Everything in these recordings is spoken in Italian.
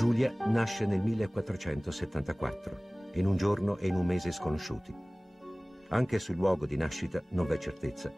Giulia nasce nel 1474, in un giorno e in un mese sconosciuti. Anche sul luogo di nascita non v'è certezza.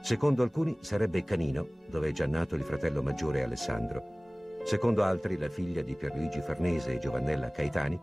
Secondo alcuni sarebbe Canino, dove è già nato il fratello maggiore Alessandro. Secondo altri la figlia di Pierluigi Farnese e Giovannella Caetani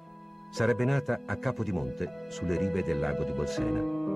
sarebbe nata a Capodimonte, sulle rive del lago di Bolsena.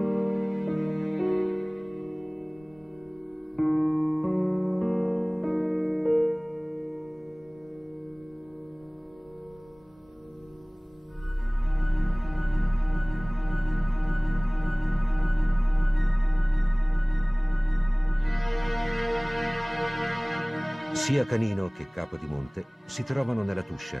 Canino che Capodimonte si trovano nella Tuscia,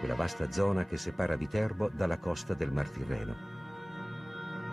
quella vasta zona che separa Viterbo dalla costa del Mar Tirreno.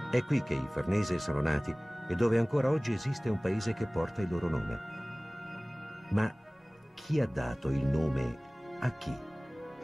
È qui che i Farnese sono nati e dove ancora oggi esiste un paese che porta il loro nome. Ma chi ha dato il nome a chi?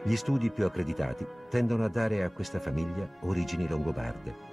Gli studi più accreditati tendono a dare a questa famiglia origini longobarde.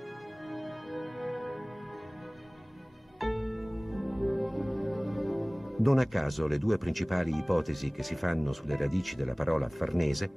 Non a caso le due principali ipotesi che si fanno sulle radici della parola farnese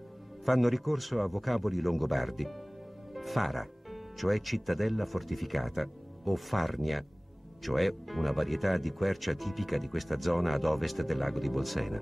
fanno ricorso a vocaboli longobardi. Fara, cioè cittadella fortificata, o Farnia, cioè una varietà di quercia tipica di questa zona ad ovest del lago di Bolsena.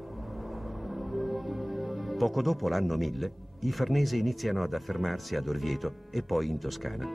Poco dopo l'anno 1000, i farnesi iniziano ad affermarsi ad Orvieto e poi in Toscana.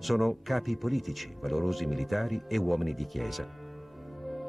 Sono capi politici, valorosi militari e uomini di chiesa.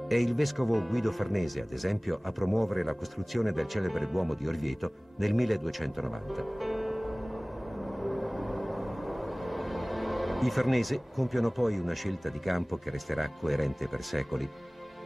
È il vescovo Guido Farnese, ad esempio, a promuovere la costruzione del celebre Duomo di Orvieto nel 1290. I Farnese compiono poi una scelta di campo che resterà coerente per secoli.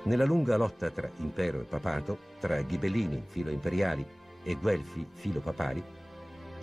Nella lunga lotta tra impero e papato, tra ghibellini, filo imperiali, e guelfi, filo papali,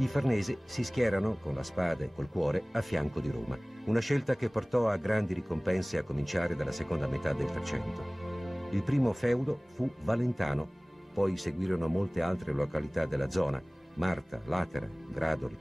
i Farnese si schierano con la spada e col cuore a fianco di Roma, una scelta che portò a grandi ricompense a cominciare dalla seconda metà del Trecento. Il primo feudo fu Valentano, poi seguirono molte altre località della zona, Marta, Latera, Gradoli,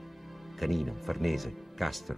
Canino, Farnese, Castro,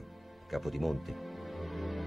Capodimonte.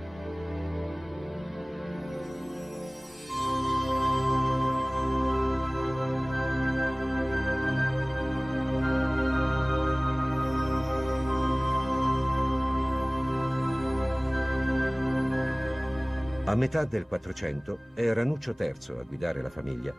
A metà del 400 è Ranuccio III a guidare la famiglia.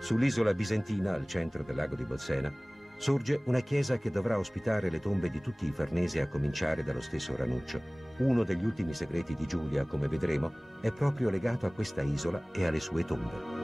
Sull'isola bisentina, al centro del lago di Bolsena, sorge una chiesa che dovrà ospitare le tombe di tutti i farnesi a cominciare dallo stesso Ranuccio. Uno degli ultimi segreti di Giulia, come vedremo, è proprio legato a questa isola e alle sue tombe.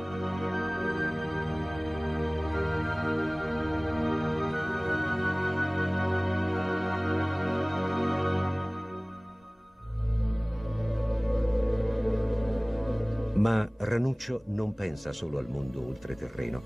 Ma Ranuccio non pensa solo al mondo oltreterreno.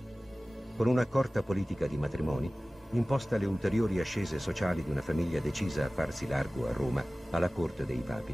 Con un'accorta politica di matrimoni, imposta le ulteriori ascese sociali di una famiglia decisa a farsi largo a Roma, alla corte dei papi.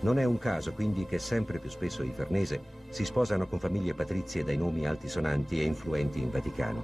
Non è un caso quindi che sempre più spesso i Farnese si sposano con famiglie patrizie dai nomi altisonanti e influenti in Vaticano.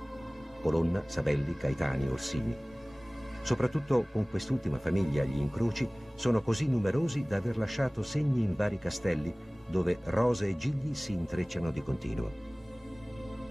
Colonna, Savelli, Caetani, Orsini. Soprattutto con quest'ultima famiglia gli incroci sono così numerosi da aver lasciato segni in vari castelli dove rose e gigli si intrecciano di continuo.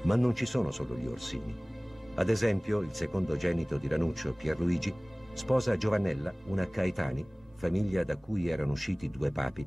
Ma non ci sono solo gli Orsini. Ad esempio, il secondogenito di Ranuccio, Pierluigi, sposa Giovannella, una Caetani, famiglia da cui erano usciti due papi,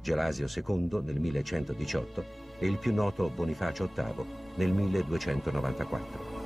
Gelasio II nel 1118 e il più noto Bonifacio VIII nel 1294.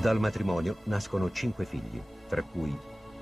Dal matrimonio nascono cinque figli, tra cui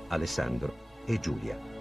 Alessandro e Giulia.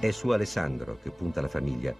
È su Alessandro che punta la famiglia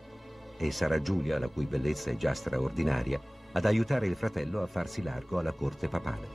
e sarà Giulia, la cui bellezza è già straordinaria, ad aiutare il fratello a farsi largo alla corte papale.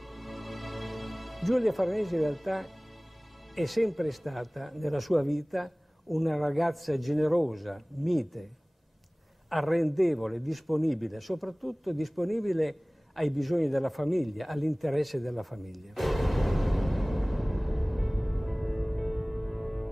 Giulia Farnese in realtà è sempre stata nella sua vita una ragazza generosa, mite, arrendevole, disponibile, soprattutto disponibile ai bisogni della famiglia, all'interesse della famiglia.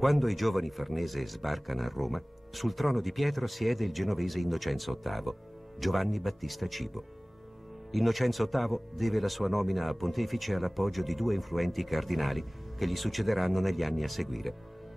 Quando i giovani Farnese sbarcano a Roma, sul trono di Pietro siede il genovese Innocenzo VIII, Giovanni Battista Cibo. Innocenzo VIII deve la sua nomina a pontefice all'appoggio di due influenti cardinali che gli succederanno negli anni a seguire,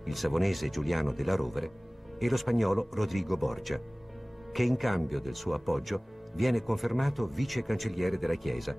il savonese Giuliano della Rovere e lo spagnolo Rodrigo Borgia, che in cambio del suo appoggio viene confermato vice cancelliere della Chiesa,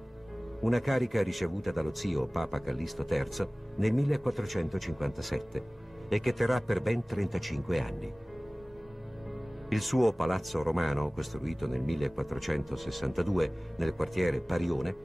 una carica ricevuta dallo zio Papa Callisto III nel 1457 e che terrà per ben 35 anni. Il suo palazzo romano, costruito nel 1462 nel quartiere Parione,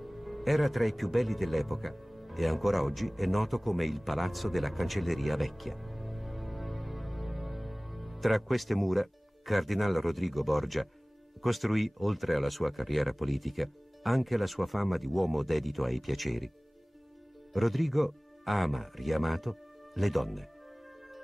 era tra i più belli dell'epoca e ancora oggi è noto come il Palazzo della Cancelleria Vecchia. Tra queste mura, Cardinal Rodrigo Borgia costruì, oltre alla sua carriera politica, anche la sua fama di uomo dedito ai piaceri. Rodrigo ama, riamato, le donne.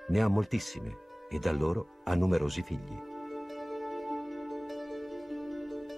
Ne ha moltissime e da loro ha numerosi figli.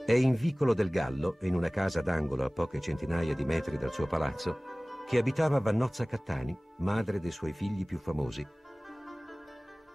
È in Vicolo del Gallo, in una casa d'angolo a poche centinaia di metri dal suo palazzo, che abitava Vannozza Cattani, madre dei suoi figli più famosi,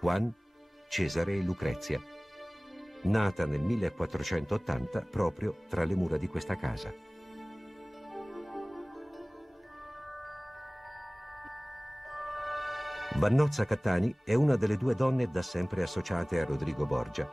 Juan, Cesare e Lucrezia, nata nel 1480 proprio tra le mura di questa casa. Vannozza Cattani è una delle due donne da sempre associate a Rodrigo Borgia,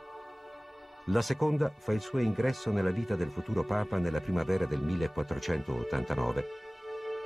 la seconda fa il suo ingresso nella vita del futuro Papa nella primavera del 1489.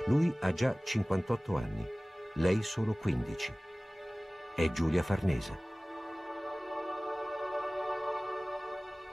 Lui ha già 58 anni, lei solo 15. È Giulia Farnese.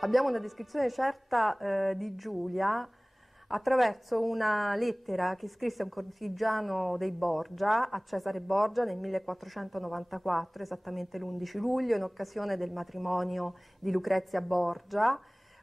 Abbiamo una descrizione certa eh, di Giulia attraverso una lettera che scrisse un cortigiano dei Borgia a Cesare Borgia nel 1494, esattamente l'11 luglio, in occasione del matrimonio di Lucrezia Borgia,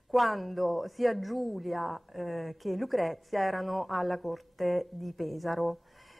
quando sia Giulia eh, che Lucrezia erano alla corte di Pesaro.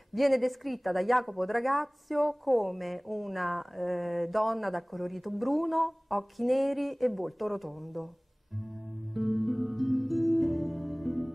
Viene descritta da Jacopo Dragazio come una eh, donna dal colorito bruno, occhi neri e volto rotondo.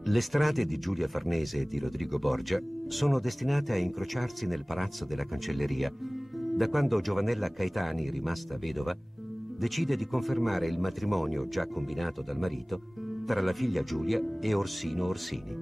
Le strade di Giulia Farnese e di Rodrigo Borgia sono destinate a incrociarsi nel palazzo della cancelleria, da quando Giovanella Caetani, rimasta vedova, decide di confermare il matrimonio già combinato dal marito tra la figlia Giulia e Orsino Orsini.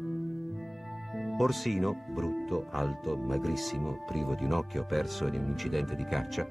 Orsino, brutto, alto, magrissimo, privo di un occhio perso in un incidente di caccia,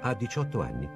ha 18 anni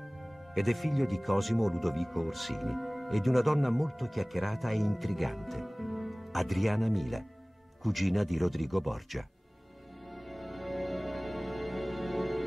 ed è figlio di Cosimo Ludovico Orsini e di una donna molto chiacchierata e intrigante, Adriana Mila, cugina di Rodrigo Borgia.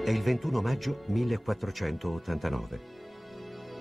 È il 21 maggio 1489.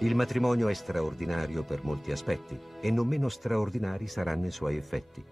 Il matrimonio è straordinario per molti aspetti e non meno straordinari saranno i suoi effetti.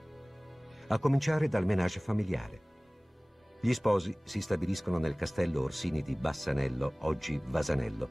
A cominciare dal menage familiare. Gli sposi si stabiliscono nel castello Orsini di Bassanello, oggi Vasanello,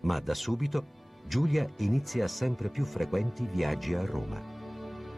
ma da subito Giulia inizia sempre più frequenti viaggi a Roma.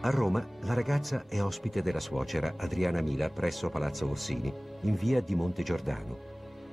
A Roma la ragazza è ospite della suocera Adriana Mila presso Palazzo Orsini, in via di Monte Giordano,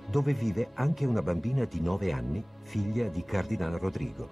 dove vive anche una bambina di 9 anni, figlia di Cardinal Rodrigo,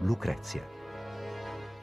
Lucrezia.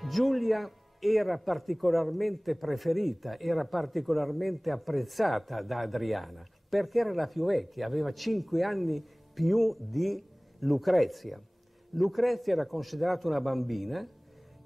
Giulia era particolarmente preferita, era particolarmente apprezzata da Adriana, perché era la più vecchia, aveva 5 anni più di Lucrezia. Lucrezia era considerata una bambina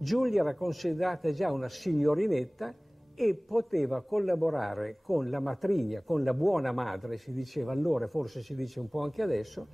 Giulia era considerata già una signorinetta e poteva collaborare con la matrigna, con la buona madre, si diceva allora, forse si dice un po' anche adesso,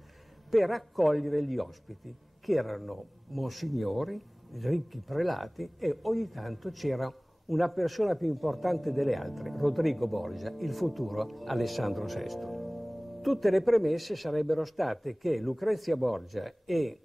per accogliere gli ospiti, che erano monsignori, ricchi prelati e ogni tanto c'era una persona più importante delle altre, Rodrigo Borgia, il futuro Alessandro VI. Tutte le premesse sarebbero state che Lucrezia Borgia e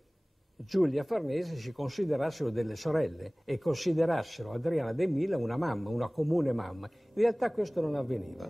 Giulia Farnese si considerassero delle sorelle e considerassero Adriana De Mila una mamma, una comune mamma. In realtà questo non avveniva.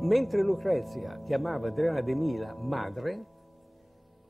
Mentre Lucrezia chiamava Adriana De Mila madre,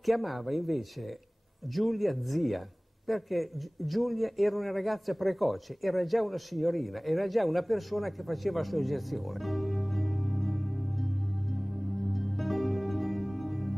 chiamava invece Giulia zia, perché Giulia era una ragazza precoce, era già una signorina, era già una persona che faceva soggezione.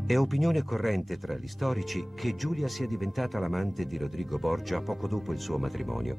È opinione corrente tra gli storici che Giulia sia diventata l'amante di Rodrigo Borgia poco dopo il suo matrimonio.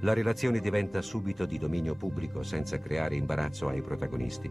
La relazione diventa subito di dominio pubblico senza creare imbarazzo ai protagonisti.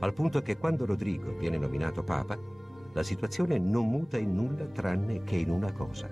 Al punto che quando Rodrigo viene nominato papa, la situazione non muta in nulla tranne che in una cosa.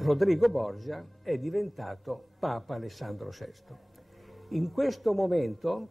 Rodrigo Borgia è diventato Papa Alessandro VI. In questo momento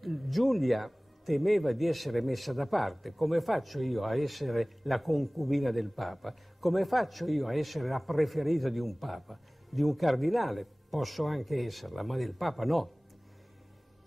Giulia temeva di essere messa da parte. Come faccio io a essere la concubina del Papa? Come faccio io a essere la preferita di un Papa? Di un cardinale? Posso anche esserla, ma del Papa no.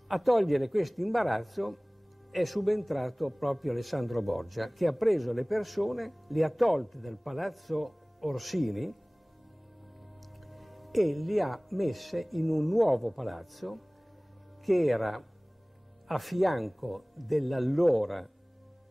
A togliere questo imbarazzo è subentrato proprio Alessandro Borgia, che ha preso le persone, le ha tolte dal palazzo Orsini e li ha messe in un nuovo palazzo che era a fianco dell'allora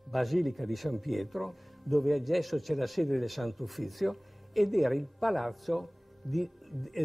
Basilica di San Pietro, dove adesso c'è la sede del Sant'Uffizio, ed era il palazzo di,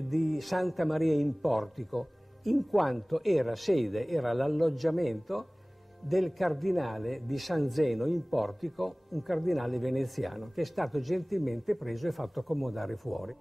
di Santa Maria in Portico, in quanto era sede, era l'alloggiamento del cardinale di San Zeno in Portico, un cardinale veneziano, che è stato gentilmente preso e fatto accomodare fuori.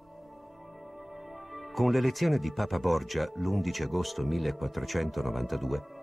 Con l'elezione di Papa Borgia l'11 agosto 1492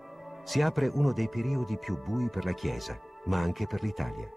si apre uno dei periodi più bui per la Chiesa, ma anche per l'Italia.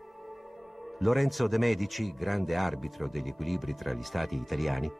Lorenzo de' Medici, grande arbitro degli equilibri tra gli stati italiani,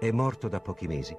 è morto da pochi mesi,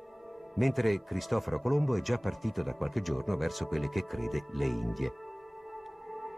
mentre Cristoforo Colombo è già partito da qualche giorno verso quelle che crede le Indie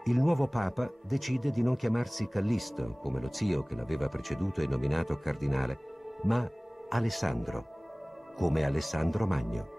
il nuovo Papa decide di non chiamarsi Callisto, come lo zio che l'aveva preceduto e nominato cardinale, ma Alessandro, come Alessandro Magno.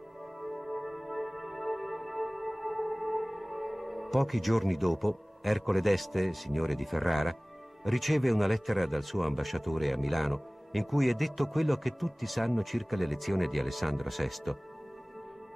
Pochi giorni dopo, Ercole d'Este, signore di Ferrara, riceve una lettera dal suo ambasciatore a Milano in cui è detto quello che tutti sanno circa l'elezione di Alessandro VI.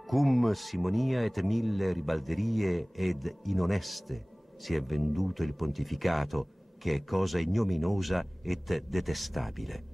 Cum simonia et mille ribalderie ed inoneste si è venduto il pontificato, che è cosa ignominosa et detestabile.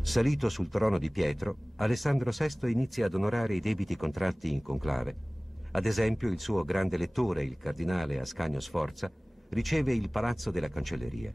Salito sul trono di Pietro, Alessandro VI inizia ad onorare i debiti contratti in conclave. Ad esempio, il suo grande lettore, il cardinale Ascanio Sforza, riceve il palazzo della cancelleria.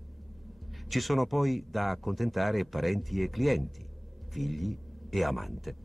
Ci sono poi da accontentare parenti e clienti, figli e amante.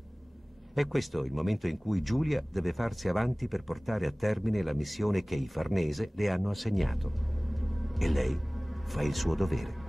È questo il momento in cui Giulia deve farsi avanti per portare a termine la missione che i Farnese le hanno assegnato. E lei fa il suo dovere.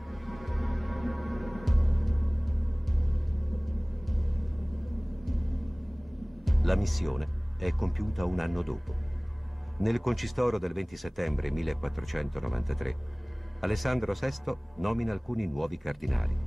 La missione è compiuta un anno dopo. Nel concistoro del 20 settembre 1493, Alessandro VI nomina alcuni nuovi cardinali.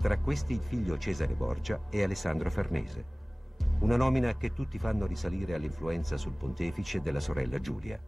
Tra questi il figlio Cesare Borgia e Alessandro Farnese. Una nomina che tutti fanno risalire all'influenza sul pontefice della sorella Giulia.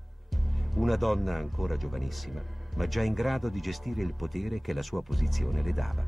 Una donna ancora giovanissima, ma già in grado di gestire il potere che la sua posizione le dava.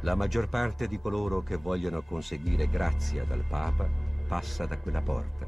La maggior parte di coloro che vogliono conseguire grazia dal Papa passa da quella porta,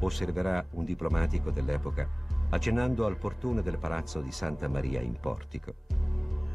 osserverà un diplomatico dell'epoca accennando al portone del palazzo di Santa Maria in Portico.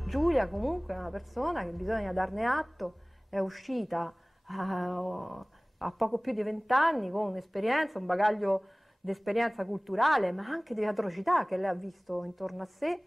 Giulia comunque è una persona che bisogna darne atto, è uscita a, a poco più di vent'anni con un'esperienza, un bagaglio di esperienza culturale, ma anche di atrocità che lei ha visto intorno a sé,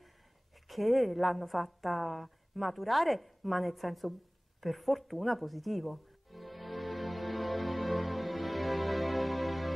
che l'hanno fatta maturare, ma nel senso per fortuna positivo.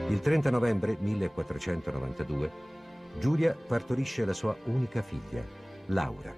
Il 30 novembre 1492 Giulia partorisce la sua unica figlia, Laura.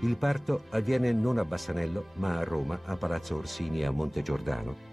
Il parto avviene non a Bassanello, ma a Roma, a Palazzo Orsini a Monte Giordano.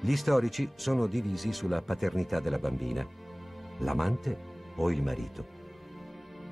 Gli storici sono divisi sulla paternità della bambina, l'amante o il marito.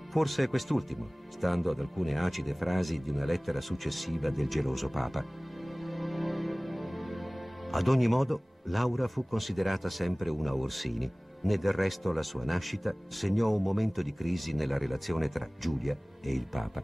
Forse quest'ultimo, stando ad alcune acide frasi di una lettera successiva del geloso Papa. Ad ogni modo, Laura fu considerata sempre una Orsini, né del resto la sua nascita segnò un momento di crisi nella relazione tra Giulia e il Papa.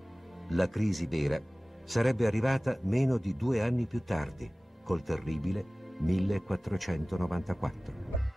La crisi vera sarebbe arrivata meno di due anni più tardi, col terribile 1494.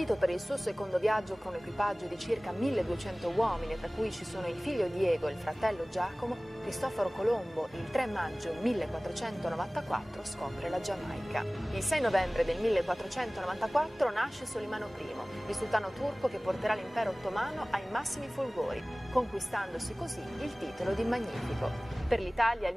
Partito per il suo secondo viaggio con un equipaggio di circa 1200 uomini, tra cui ci sono il figlio Diego e il fratello Giacomo, Cristoforo Colombo il 3 maggio 1494 scopre la Giamaica. Il 6 novembre del 1494 nasce Solimano I, il sultano turco che porterà l'impero ottomano ai massimi fulgori, conquistandosi così il titolo di Magnifico. Per l'Italia il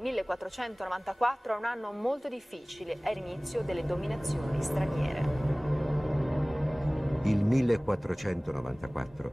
1494 è un anno molto difficile, è l'inizio delle dominazioni straniere. Il 1494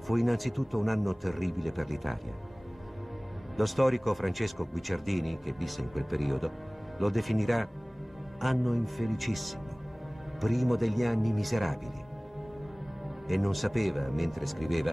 fu innanzitutto un anno terribile per l'Italia. Lo storico Francesco Guicciardini, che visse in quel periodo, lo definirà anno infelicissimo, primo degli anni miserabili. E non sapeva, mentre scriveva,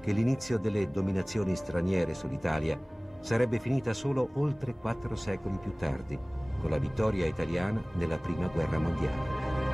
che l'inizio delle dominazioni straniere sull'Italia sarebbe finita solo oltre quattro secoli più tardi, con la vittoria italiana nella Prima Guerra Mondiale.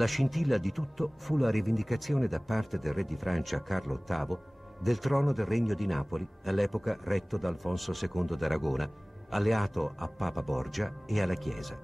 La scintilla di tutto fu la rivendicazione da parte del re di Francia Carlo VIII del trono del Regno di Napoli, all'epoca retto da Alfonso II d'Aragona, alleato a Papa Borgia e alla Chiesa.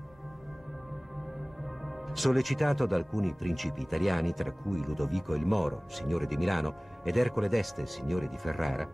Sollecitato da alcuni principi italiani, tra cui Ludovico il Moro, signore di Milano, ed Ercole d'Este, signore di Ferrara,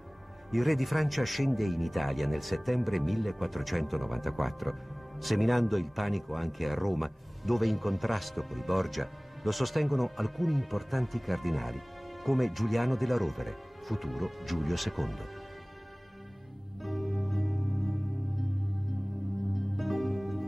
il re di Francia scende in Italia nel settembre 1494, seminando il panico anche a Roma, dove in contrasto con i Borgia lo sostengono alcuni importanti cardinali, come Giuliano della Rovere, futuro Giulio II.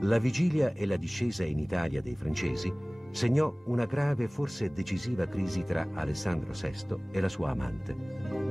La vigilia e la discesa in Italia dei francesi segnò una grave, forse decisiva crisi tra Alessandro VI e la sua amante.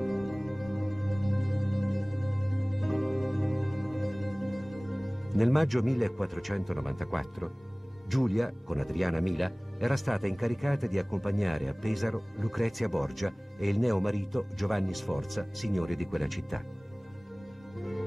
Nel maggio 1494 Giulia, con Adriana Mila, era stata incaricata di accompagnare a Pesaro Lucrezia Borgia e il neomarito Giovanni Sforza, signore di quella città.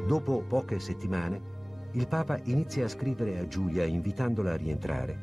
Dopo poche settimane, il Papa inizia a scrivere a Giulia invitandola a rientrare.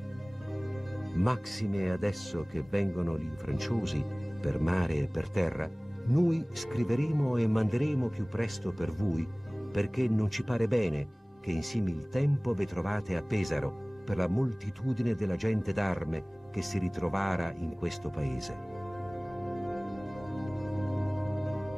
Maxime adesso che vengono gli franciosi per mare e per terra, noi scriveremo e manderemo più presto per voi, perché non ci pare bene che in simil tempo ve trovate a Pesaro, per la moltitudine della gente d'arme che si ritrovara in questo paese.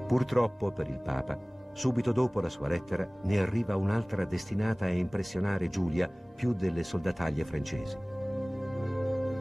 Purtroppo per il Papa, subito dopo la sua lettera, ne arriva un'altra destinata a impressionare Giulia più delle soldataglie francesi.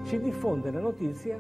Si diffonde la notizia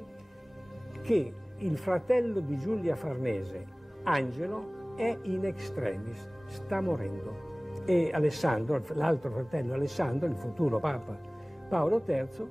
che il fratello di Giulia Farnese, Angelo, è in extremis, sta morendo. E Alessandro, l'altro fratello Alessandro, il futuro Papa Paolo III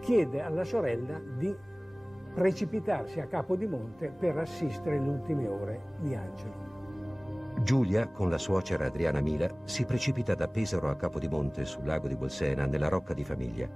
chiede alla sorella di precipitarsi a Capodimonte per assistere le ultime ore di Angelo. Giulia, con la suocera Adriana Mila, si precipita da Pesaro a Capodimonte, sul lago di Bolsena, nella rocca di famiglia.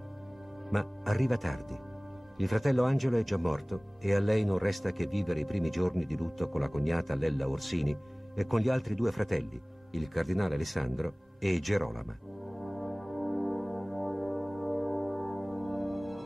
Ma arriva tardi. Il fratello Angelo è già morto e a lei non resta che vivere i primi giorni di lutto con la cognata Lella Orsini e con gli altri due fratelli, il cardinale Alessandro e Gerolama.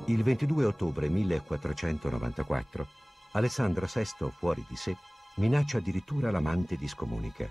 Il 22 ottobre 1494 Alessandro VI, fuori di sé, minaccia addirittura l'amante di scomunica.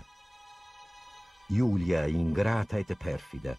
Iulia ingrata et perfida,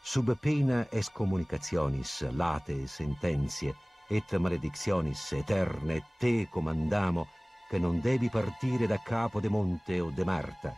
sub pena escomunicationis late sentenzie et maledictionis eterne te comandamo che non devi partire da Capo de Monte o de Marta,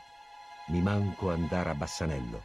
mi manco andare a Bassanello.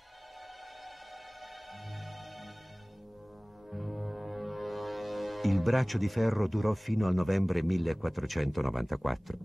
Il braccio di ferro durò fino al novembre 1494,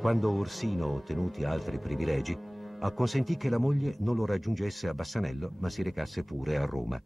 quando Orsino, ottenuti altri privilegi, acconsentì che la moglie non lo raggiungesse a Bassanello, ma si recasse pure a Roma.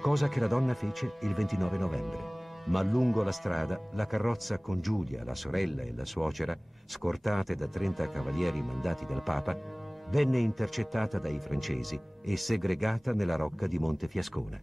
Cosa che la donna fece il 29 novembre. Ma lungo la strada, la carrozza con Giulia, la sorella e la suocera, scortate da 30 cavalieri mandati dal Papa, venne intercettata dai francesi e segregata nella rocca di Monte Fiascona.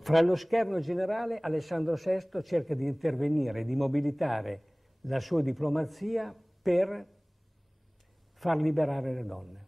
Fra lo scherno generale Alessandro VI cerca di intervenire, di mobilitare la sua diplomazia per far liberare le donne.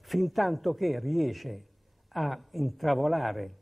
Fintanto che riesce a intravolare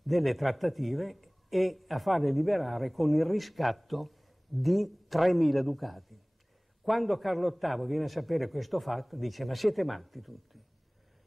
delle trattative e a farle liberare con il riscatto di 3.000 ducati. Quando Carlo VIII viene a sapere questo fatto, dice ma siete matti tutti,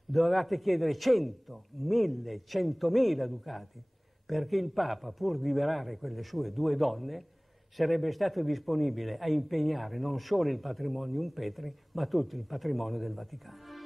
dovevate chiedere 100, 1000, 100.000 ducati, perché il Papa, pur liberare quelle sue due donne, sarebbe stato disponibile a impegnare non solo il patrimonio Petri, ma tutto il patrimonio del Vaticano.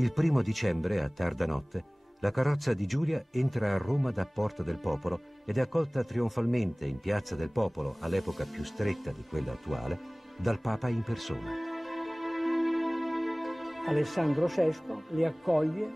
Il primo dicembre, a tarda notte, la carrozza di Giulia entra a Roma da Porta del Popolo ed è accolta trionfalmente in Piazza del Popolo, all'epoca più stretta di quella attuale, dal Papa in persona. Alessandro VI li accoglie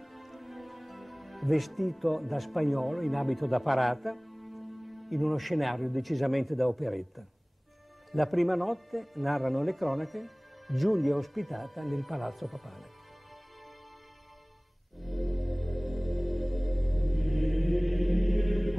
vestito da spagnolo, in abito da parata, in uno scenario decisamente da operetta. La prima notte, narrano le cronache, Giulia è ospitata nel palazzo papale.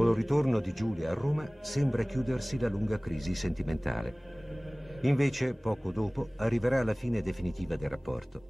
Col ritorno di Giulia a Roma sembra chiudersi la lunga crisi sentimentale. Invece, poco dopo, arriverà la fine definitiva del rapporto.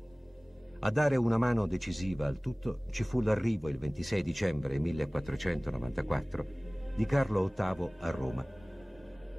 A dare una mano decisiva al tutto ci fu l'arrivo il 26 dicembre 1494 di Carlo VIII a Roma.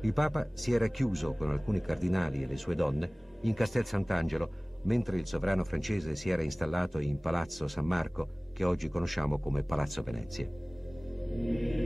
Il Papa si era chiuso con alcuni cardinali e le sue donne in Castel Sant'Angelo, mentre il sovrano francese si era installato in Palazzo San Marco, che oggi conosciamo come Palazzo Venezia.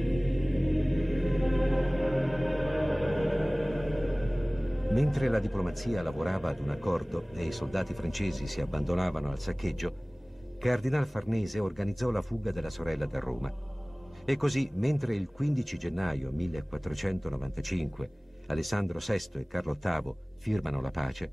Mentre la diplomazia lavorava ad un accordo e i soldati francesi si abbandonavano al saccheggio, Cardinal Farnese organizzò la fuga della sorella da Roma. E così, mentre il 15 gennaio 1495 Alessandro VI e Carlo VIII firmano la pace,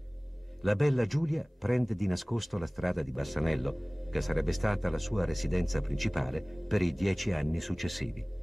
la bella Giulia prende di nascosto la strada di Bassanello, che sarebbe stata la sua residenza principale per i dieci anni successivi.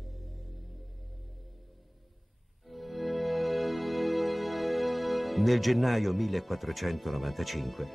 Nel gennaio 1495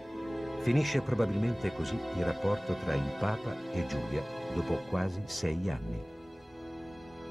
finisce probabilmente così il rapporto tra il Papa e Giulia dopo quasi sei anni.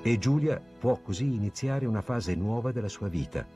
E Giulia può così iniziare una fase nuova della sua vita,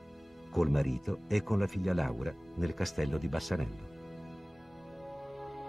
col marito e con la figlia Laura nel castello di Bassanello.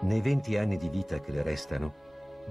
Nei 20 anni di vita che le restano,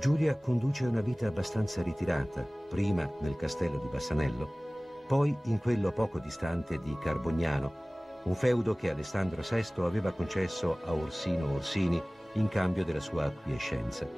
Giulia conduce una vita abbastanza ritirata, prima nel castello di Bassanello, poi in quello poco distante di Carbognano, un feudo che Alessandro VI aveva concesso a Orsino Orsini in cambio della sua acquiescenza.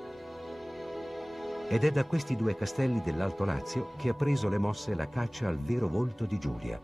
Ed è da questi due castelli dell'Alto Lazio che ha preso le mosse la caccia al vero volto di Giulia.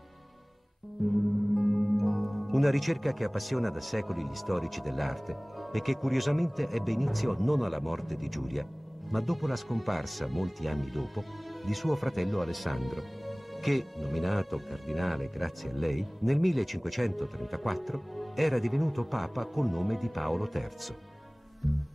Una ricerca che appassiona da secoli gli storici dell'arte e che curiosamente ebbe inizio non alla morte di Giulia, ma dopo la scomparsa, molti anni dopo, di suo fratello Alessandro, che, nominato cardinale grazie a lei, nel 1534 era divenuto papa col nome di Paolo III.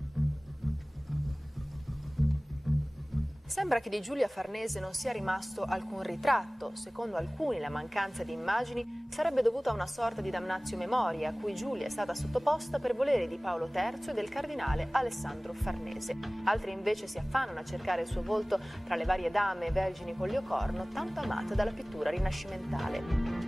Sembra che di Giulia Farnese non sia rimasto alcun ritratto. Secondo alcuni la mancanza di immagini sarebbe dovuta a una sorta di damnatio memoria a cui Giulia è stata sottoposta per volere di Paolo III e del cardinale Alessandro Farnese. Altri invece si affannano a cercare il suo volto tra le varie dame e vergini con Leocorno, tanto amate dalla pittura rinascimentale.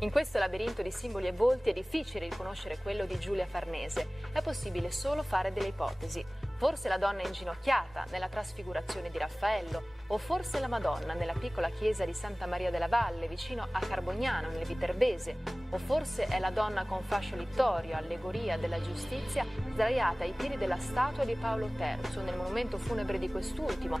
In questo labirinto di simboli e volti è difficile riconoscere quello di Giulia Farnese. È possibile solo fare delle ipotesi. Forse la donna inginocchiata nella trasfigurazione di Raffaello, o forse la Madonna nella piccola chiesa di Santa Maria della Valle, vicino a Carbognano, nel Viterbese, o forse è la donna con fascio littorio, allegoria della giustizia, sdraiata ai piedi della statua di Paolo III nel monumento funebre di quest'ultimo,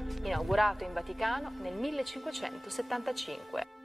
inaugurato in Vaticano nel 1575.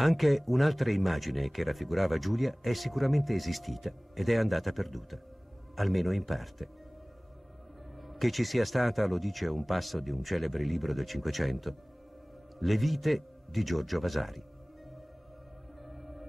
Anche un'altra immagine che raffigurava Giulia è sicuramente esistita ed è andata perduta, almeno in parte. Che ci sia stata lo dice un passo di un celebre libro del Cinquecento, Le vite di Giorgio Vasari.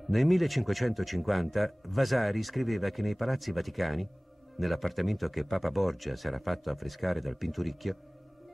Nel 1550 Vasari scriveva che nei palazzi vaticani, nell'appartamento che Papa Borgia s'era fatto affrescare dal Pinturicchio,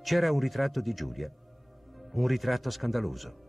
c'era un ritratto di Giulia, un ritratto scandaloso.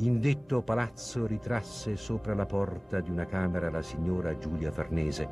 In detto palazzo ritrasse sopra la porta di una camera la signora Giulia Farnese,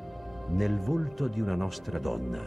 nel volto di una nostra donna,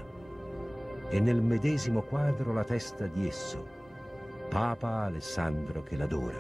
e nel medesimo quadro la testa di esso, Papa Alessandro che l'adora.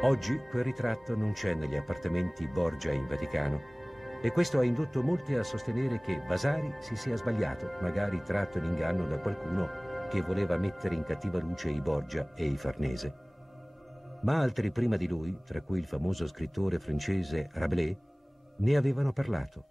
Oggi quel ritratto non c'è negli appartamenti Borgia in Vaticano e questo ha indotto molti a sostenere che Vasari si sia sbagliato, magari tratto in inganno da qualcuno che voleva mettere in cattiva luce i Borgia e i Farnese. Ma altri prima di lui, tra cui il famoso scrittore francese Rabelais, ne avevano parlato.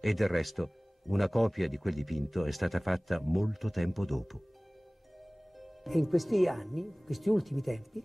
E del resto, una copia di quel dipinto è stata fatta molto tempo dopo. in questi anni, questi ultimi tempi,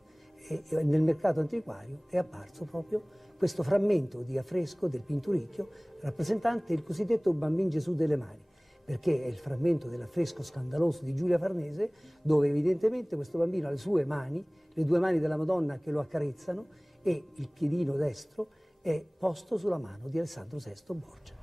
nel mercato antiquario è apparso proprio questo frammento di affresco del Pinturicchio rappresentante il cosiddetto Bambin Gesù delle mani perché è il frammento dell'affresco scandaloso di Giulia Farnese, dove evidentemente questo bambino ha le sue mani, le due mani della Madonna che lo accarezzano e il piedino destro è posto sulla mano di Alessandro VI Borgia.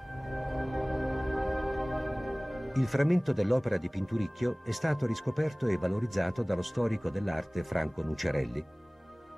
Il frammento dell'opera di Pinturicchio è stato riscoperto e valorizzato dallo storico dell'arte Franco Nucciarelli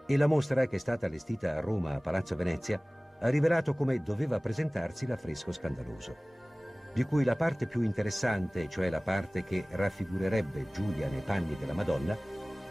e la mostra che è stata allestita a Roma a Palazzo Venezia ha rivelato come doveva presentarsi l'affresco scandaloso di cui la parte più interessante, cioè la parte che raffigurerebbe Giulia nei panni della Madonna,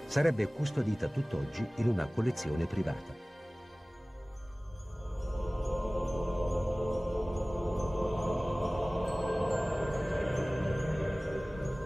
sarebbe custodita tutt'oggi in una collezione privata.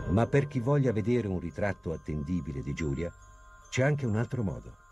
Ma per chi voglia vedere un ritratto attendibile di Giulia, c'è anche un altro modo.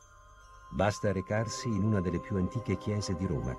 Basta recarsi in una delle più antiche chiese di Roma,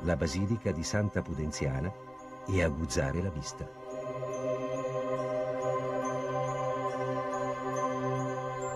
la Basilica di Santa Pudenziana, e aguzzare la vista.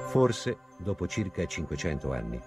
Forse, dopo circa 500 anni,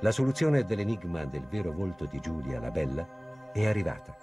la soluzione dell'enigma del vero volto di Giulia la Bella è arrivata,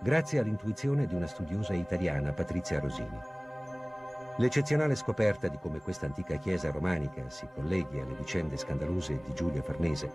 grazie all'intuizione di una studiosa italiana, Patrizia Rosini. L'eccezionale scoperta di come questa antica chiesa romanica si colleghi alle vicende scandalose di Giulia Farnese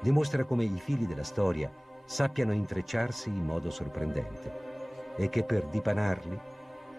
dimostra come i fili della storia sappiano intrecciarsi in modo sorprendente e che per dipanarli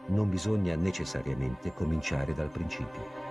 non bisogna necessariamente cominciare dal principio.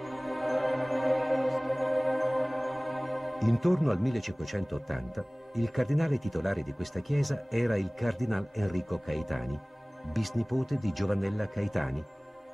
Intorno al 1580 il cardinale titolare di questa chiesa era il cardinal Enrico Caetani, bisnipote di Giovannella Caetani,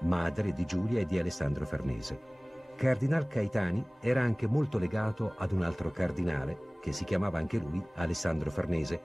madre di Giulia e di Alessandro Farnese. Cardinal Caetani era anche molto legato ad un altro cardinale, che si chiamava anche lui Alessandro Farnese,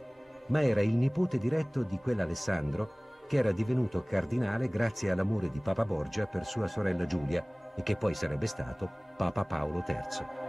ma era il nipote diretto di quell'Alessandro che era divenuto cardinale grazie all'amore di Papa Borgia per sua sorella Giulia e che poi sarebbe stato Papa Paolo III.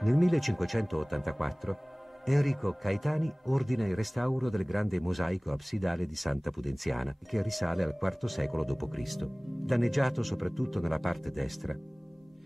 Nel 1584 Enrico Caetani ordina il restauro del grande mosaico absidale di Santa Pudenziana, che risale al IV secolo d.C., danneggiato soprattutto nella parte destra.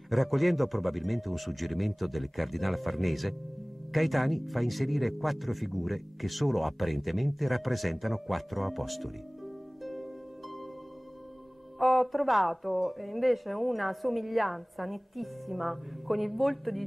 Raccogliendo probabilmente un suggerimento del cardinale Farnese, Caetani fa inserire quattro figure che solo apparentemente rappresentano quattro apostoli. Ho trovato eh, invece una somiglianza nettissima con il volto di,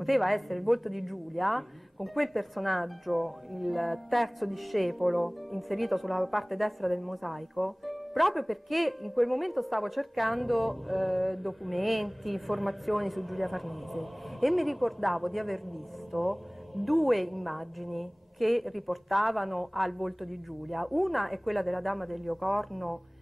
poteva essere il volto di Giulia, con quel personaggio, il terzo discepolo inserito sulla parte destra del mosaico, proprio perché in quel momento stavo cercando eh, documenti, informazioni su Giulia Farnese e mi ricordavo di aver visto due immagini che riportavano al volto di Giulia. Una è quella della Dama dell'Iocorno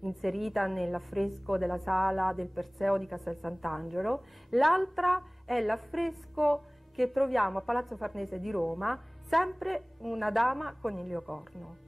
inserita nell'affresco della sala del Perseo di Castel Sant'Angelo, l'altra è l'affresco che troviamo a Palazzo Farnese di Roma, sempre una dama con il Liocorno.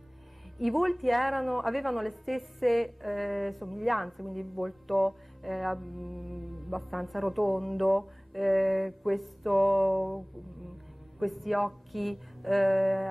I volti erano, avevano le stesse eh, somiglianze, quindi il volto eh, abbastanza rotondo, eh, questo, questi occhi eh,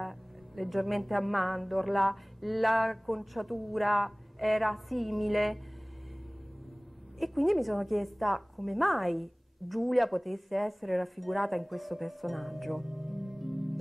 leggermente a mandorla, la conciatura era simile e quindi mi sono chiesta come mai Giulia potesse essere raffigurata in questo personaggio.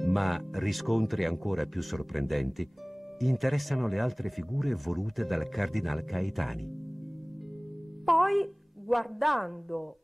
Ma riscontri ancora più sorprendenti interessano le altre figure volute dal cardinale Caetani. Poi, guardando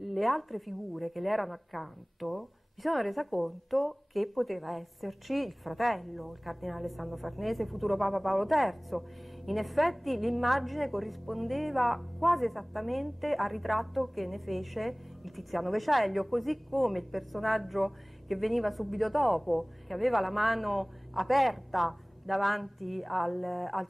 le altre figure che le erano accanto, mi sono resa conto che poteva esserci il fratello, il cardinale Alessandro Farnese, futuro Papa Paolo III. In effetti l'immagine corrispondeva quasi esattamente al ritratto che ne fece il Tiziano Veceglio, così come il personaggio che veniva subito dopo, che aveva la mano aperta davanti al, al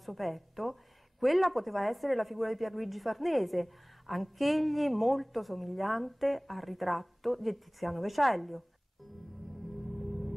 suo petto, Quella poteva essere la figura di Pierluigi Farnese, anch'egli molto somigliante al ritratto di Tiziano Vecellio.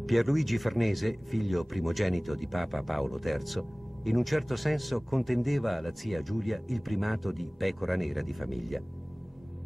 Pierluigi Farnese, figlio primogenito di Papa Paolo III, in un certo senso contendeva alla zia Giulia il primato di pecora nera di famiglia.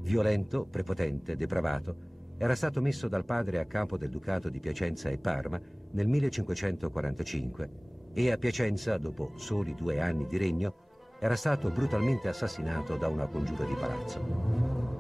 Violento, prepotente, depravato, era stato messo dal padre a capo del ducato di Piacenza e Parma nel 1545 e a Piacenza, dopo soli due anni di regno, era stato brutalmente assassinato da una congiura di palazzo.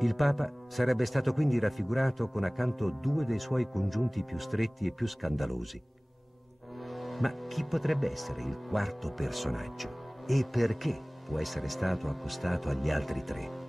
Il Papa sarebbe stato quindi raffigurato con accanto due dei suoi congiunti più stretti e più scandalosi. Ma chi potrebbe essere il quarto personaggio? E perché può essere stato accostato agli altri tre?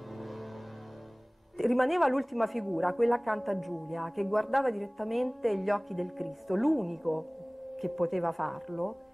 Rimaneva l'ultima figura, quella accanto a Giulia, che guardava direttamente gli occhi del Cristo, l'unico che poteva farlo,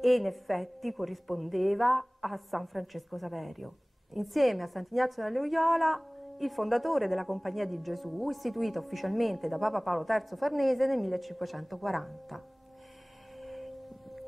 e in effetti corrispondeva a San Francesco Saverio. Insieme a Sant'Ignazio da Loyola il fondatore della Compagnia di Gesù, istituita ufficialmente da Papa Paolo III Farnese nel 1540.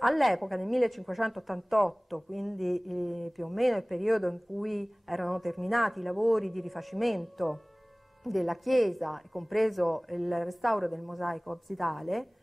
All'epoca, nel 1588, quindi eh, più o meno il periodo in cui erano terminati i lavori di rifacimento della chiesa, compreso il restauro del mosaico absidale,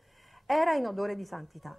era in odore di santità.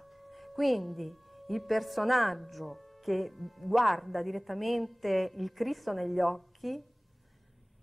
Quindi il personaggio che guarda direttamente il Cristo negli occhi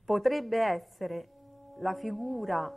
potrebbe essere la figura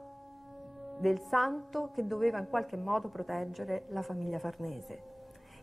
del santo che doveva in qualche modo proteggere la famiglia farnese,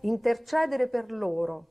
intercedere per loro.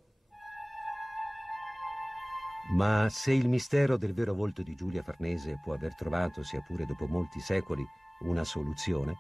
Ma se il mistero del vero volto di Giulia Farnese può aver trovato, sia pure dopo molti secoli, una soluzione,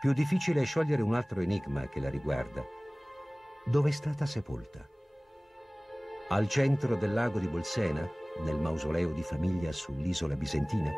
più difficile è sciogliere un altro enigma che la riguarda. Dove è stata sepolta? Al centro del lago di Bolsena? nel mausoleo di famiglia sull'isola bisentina?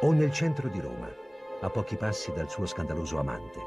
O nel centro di Roma, a pochi passi dal suo scandaloso amante?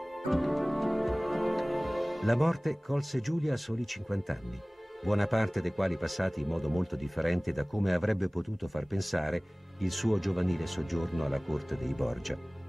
La morte colse Giulia a soli 50 anni, buona parte dei quali passati in modo molto differente da come avrebbe potuto far pensare il suo giovanile soggiorno alla corte dei Borgia.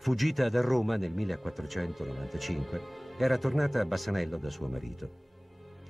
Fuggita da Roma nel 1495, era tornata a Bassanello da suo marito.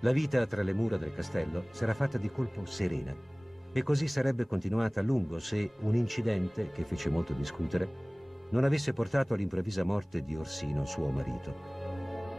La vita tra le mura del castello s'era fatta di colpo serena e così sarebbe continuata a lungo se un incidente che fece molto discutere non avesse portato all'improvvisa morte di Orsino, suo marito.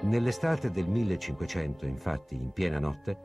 Nell'estate del 1500, infatti, in piena notte,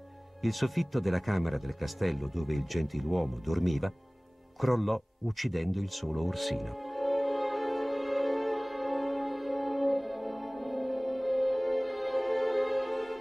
il soffitto della camera del castello dove il gentiluomo dormiva crollò uccidendo il solo Orsino.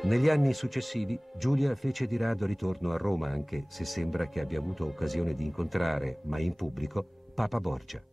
Negli anni successivi Giulia fece di rado ritorno a Roma, anche se sembra che abbia avuto occasione di incontrare, ma in pubblico, Papa Borgia.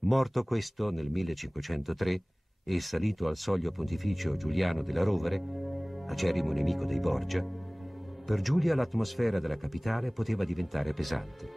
Morto questo nel 1503 e salito al soglio pontificio Giuliano della Rovere, acerimo nemico dei Borgia, per Giulia l'atmosfera della capitale poteva diventare pesante.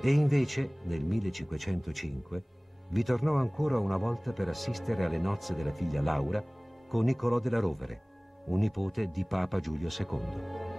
E invece, nel 1505, vi tornò ancora una volta per assistere alle nozze della figlia Laura con Niccolò della Rovere, un nipote di Papa Giulio II.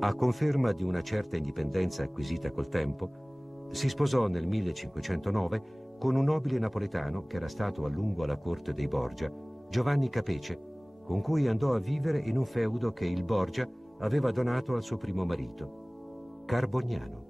A conferma di una certa indipendenza acquisita col tempo, si sposò nel 1509 con un nobile napoletano che era stato a lungo alla corte dei Borgia, Giovanni Capece, con cui andò a vivere in un feudo che il Borgia aveva donato al suo primo marito, Carbognano.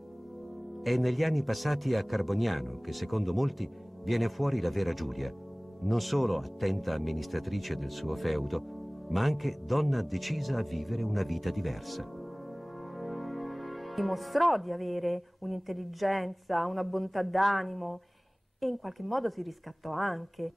È negli anni passati a Carbognano che, secondo molti, viene fuori la vera Giulia, non solo attenta amministratrice del suo feudo, ma anche donna decisa a vivere una vita diversa. Dimostrò di avere un'intelligenza, una bontà d'animo e in qualche modo si riscattò anche.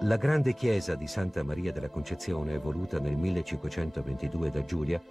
La grande chiesa di Santa Maria della Concezione, voluta nel 1522 da Giulia,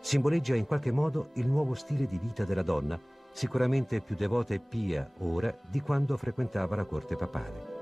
simboleggia in qualche modo il nuovo stile di vita della donna, sicuramente più devota e pia ora di quando frequentava la corte papale.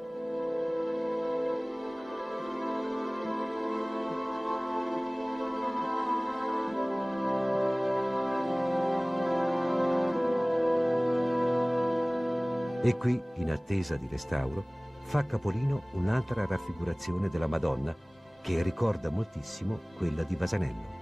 E qui, in attesa di restauro, fa capolino un'altra raffigurazione della Madonna che ricorda moltissimo quella di Basanello.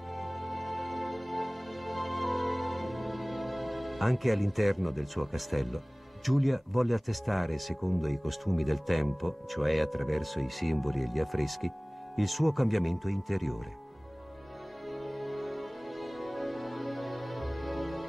Anche all'interno del suo castello, Giulia volle attestare, secondo i costumi del tempo, cioè attraverso i simboli e gli affreschi, il suo cambiamento interiore.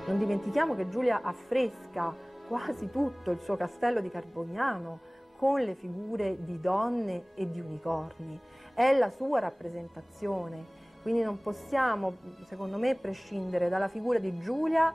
Non dimentichiamo che Giulia affresca quasi tutto il suo castello di Carbognano con le figure di donne e di unicorni. È la sua rappresentazione, quindi non possiamo, secondo me, prescindere dalla figura di Giulia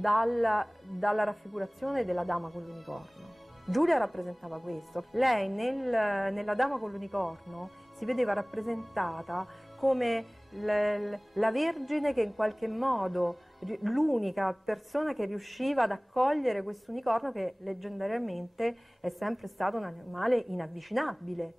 dalla, dalla raffigurazione della dama con l'unicorno. Giulia rappresentava questo. Lei nel, nella dama con l'unicorno si vedeva rappresentata come la Vergine che in qualche modo l'unica persona che riusciva ad accogliere questo unicorno che leggendariamente è sempre stato un animale inavvicinabile,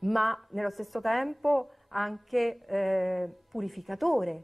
ma nello stesso tempo anche eh, purificatore.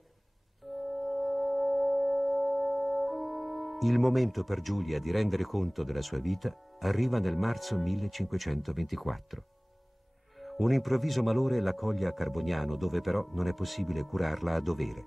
Il momento per Giulia di rendere conto della sua vita arriva nel marzo 1524. Un improvviso malore la coglie a Carbognano, dove però non è possibile curarla a dovere.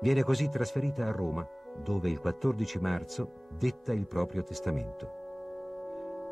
Viene così trasferita a Roma, dove il 14 marzo detta il proprio testamento.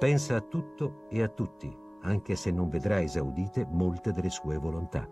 Pensa a tutto e a tutti, anche se non vedrà esaudite molte delle sue volontà.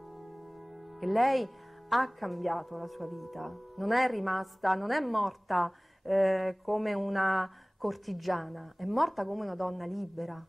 E lei ha cambiato la sua vita, non è rimasta, non è morta eh, come una cortigiana, è morta come una donna libera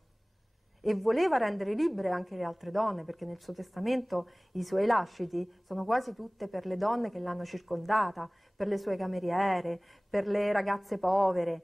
e voleva rendere libere anche le altre donne perché nel suo testamento i suoi lasciti sono quasi tutte per le donne che l'hanno circondata, per le sue cameriere, per le ragazze povere.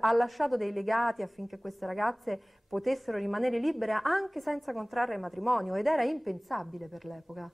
Ha lasciato dei legati affinché queste ragazze potessero rimanere libere anche senza contrarre matrimonio ed era impensabile per l'epoca.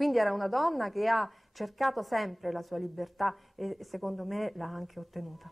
Quindi era una donna che ha cercato sempre la sua libertà e secondo me l'ha anche ottenuta.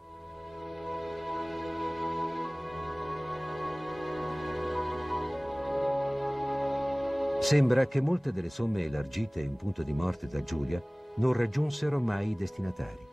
Sembra che molte delle somme elargite in punto di morte da Giulia non raggiunsero mai i destinatari.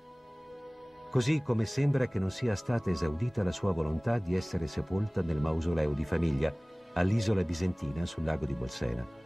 Così come sembra che non sia stata esaudita la sua volontà di essere sepolta nel mausoleo di famiglia all'isola bisentina sul lago di Bolsena.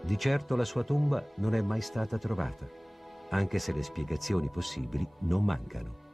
Di certo la sua tomba non è mai stata trovata, anche se le spiegazioni possibili non mancano.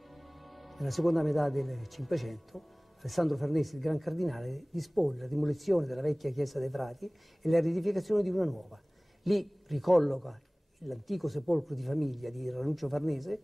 Nella seconda metà del Cinquecento, Alessandro Farnese, il Gran Cardinale, dispone la demolizione della vecchia chiesa dei frati e la riedificazione di una nuova. Lì ricolloca l'antico sepolcro di famiglia di Ranuccio Farnese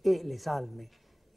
e le salme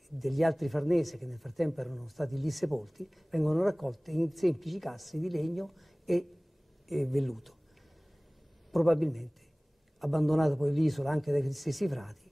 degli altri Farnese che nel frattempo erano stati lì sepolti vengono raccolte in semplici casse di legno e, e velluto probabilmente abbandonata poi l'isola anche dai stessi frati,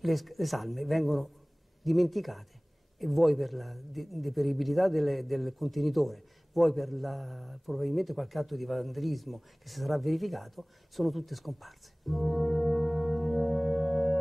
le, le, salme vengono dimenticate e vuoi per la deperibilità del, del contenitore, vuoi per la, probabilmente qualche atto di vandalismo che si sarà verificato, sono tutte scomparse.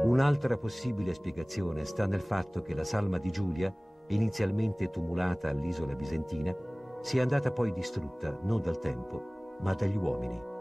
Un'altra possibile spiegazione sta nel fatto che la salma di Giulia, inizialmente tumulata all'isola bisentina, sia andata poi distrutta non dal tempo, ma dagli uomini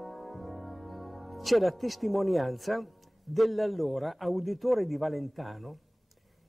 c'è la testimonianza dell'allora auditore di Valentano,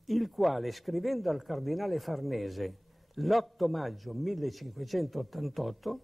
il quale scrivendo al cardinale Farnese l'8 maggio 1588,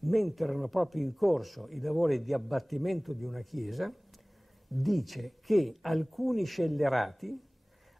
mentre erano proprio in corso i lavori di abbattimento di una chiesa, dice che alcuni scellerati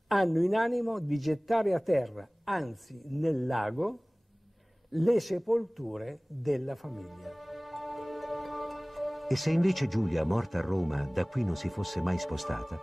hanno in animo di gettare a terra, anzi nel lago, le sepolture della famiglia. E se invece Giulia, morta a Roma, da qui non si fosse mai spostata?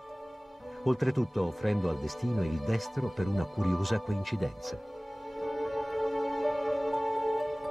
Oltretutto offrendo al destino il destro per una curiosa coincidenza.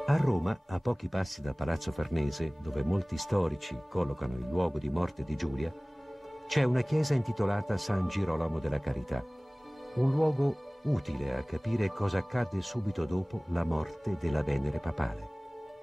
A Roma, a pochi passi da Palazzo Farnese, dove molti storici collocano il luogo di morte di Giulia, c'è una chiesa intitolata San Girolamo della Carità, un luogo utile a capire cosa accadde subito dopo la morte della Venere papale.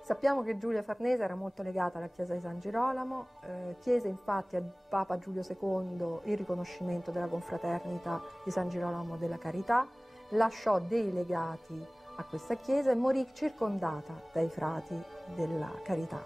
Sappiamo che Giulia Farnese era molto legata alla chiesa di San Girolamo, eh, chiese infatti a Papa Giulio II il riconoscimento della confraternita di San Girolamo della Carità, lasciò dei legati a questa chiesa e morì circondata dai frati della Carità.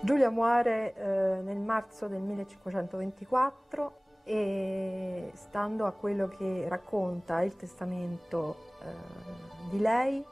Giulia muore eh, nel marzo del 1524 e stando a quello che racconta il testamento eh, di lei,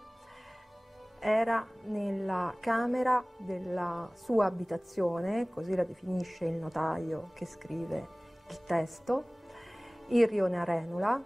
era nella camera della sua abitazione, così la definisce il notaio che scrive il testo, il rione Arenula,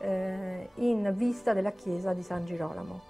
eh, in vista della chiesa di San Girolamo.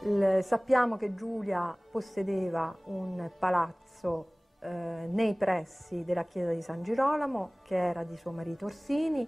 L sappiamo che Giulia possedeva un palazzo eh, nei pressi della chiesa di San Girolamo, che era di suo marito Orsini,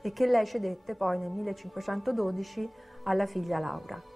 e che lei cedette poi nel 1512 alla figlia Laura.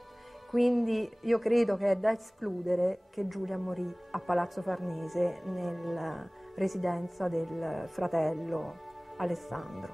Quindi io credo che è da escludere che Giulia morì a Palazzo Farnese nella residenza del fratello Alessandro.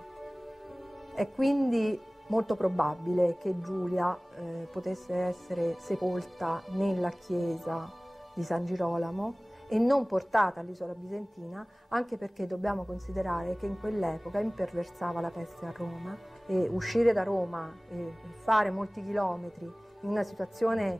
È quindi molto probabile che Giulia eh, potesse essere sepolta nella chiesa di San Girolamo e non portata all'isola bisentina, anche perché dobbiamo considerare che in quell'epoca imperversava la peste a Roma e uscire da Roma e fare molti chilometri in una situazione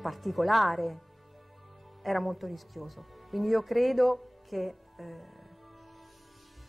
particolare era molto rischioso. Quindi io credo che eh,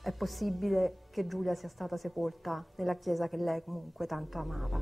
è possibile che Giulia sia stata sepolta nella chiesa che lei comunque tanto amava.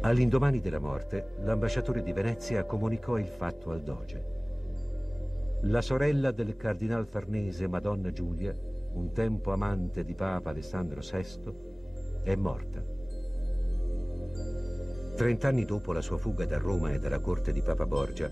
All'indomani della morte, l'ambasciatore di Venezia comunicò il fatto al doge. La sorella del cardinal farnese Madonna Giulia, un tempo amante di Papa Alessandro VI, è morta. Trent'anni dopo la sua fuga da Roma e dalla corte di Papa Borgia,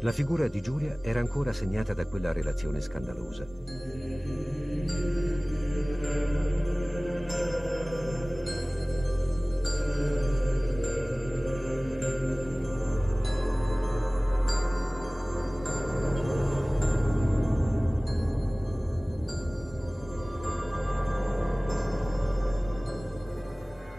la figura di Giulia era ancora segnata da quella relazione scandalosa.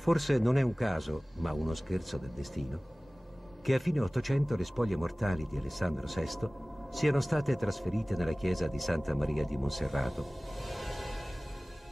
Forse non è un caso, ma uno scherzo del destino, che a fine Ottocento le spoglie mortali di Alessandro VI siano state trasferite nella chiesa di Santa Maria di Monserrato,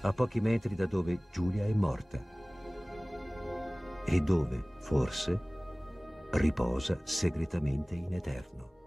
a pochi metri da dove Giulia è morta e dove, forse, riposa segretamente in eterno.